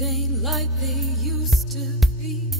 Things ain't like they used to be.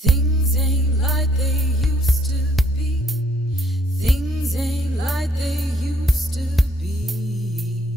Things ain't like they used to be. Things ain't like they used to be.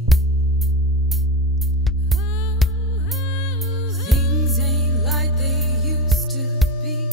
Things ain't like they used to be.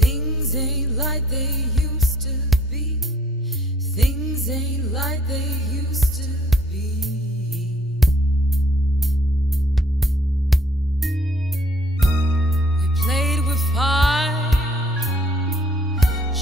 Things ain't like they used to be. Things ain't like they used to be.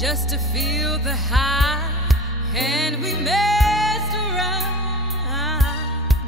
Just to feel the high, and we messed around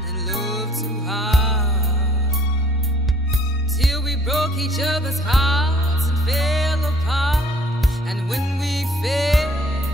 and loved too hard till we broke each other's hearts and fell apart. And when we fell,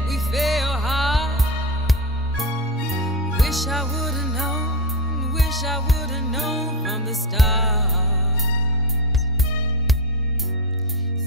we fell hard. Wish I would've known, wish I would've known from the start.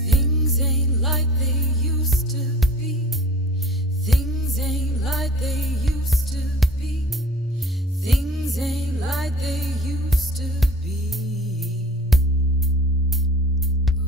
Things ain't like they used to be. Things ain't like they used to be. Things ain't like they used to be.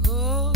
Oh,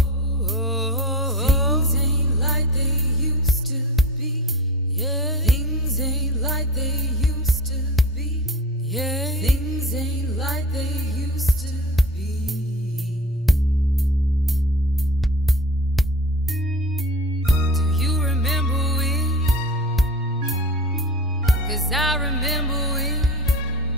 oh, things ain't like they used to be. Yeah, things ain't like they used to be. Yeah, things ain't like they used to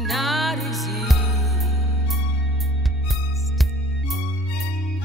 not exist.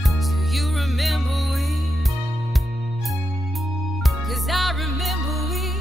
Do you remember when? Cause I remember when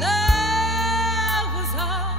love was all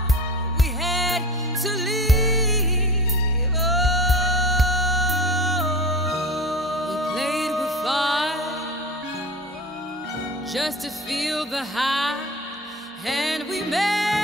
we had to leave. Oh, we played with fire just to feel the high, and we messed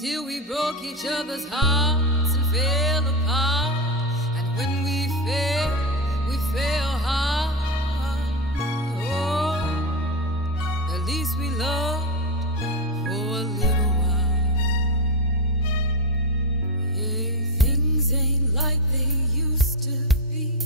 till we broke each other's hearts and fell apart. And when we fell, we fell hard. Oh, at least we loved for a little while. Yeah, things ain't like they used to be.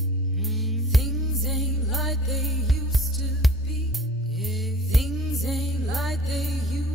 Things ain't like they used to be. Yeah, things ain't like they used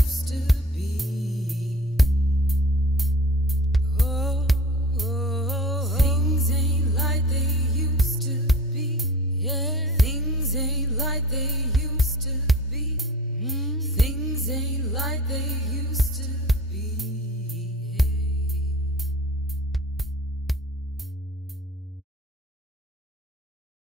like they used to be. Things ain't like they used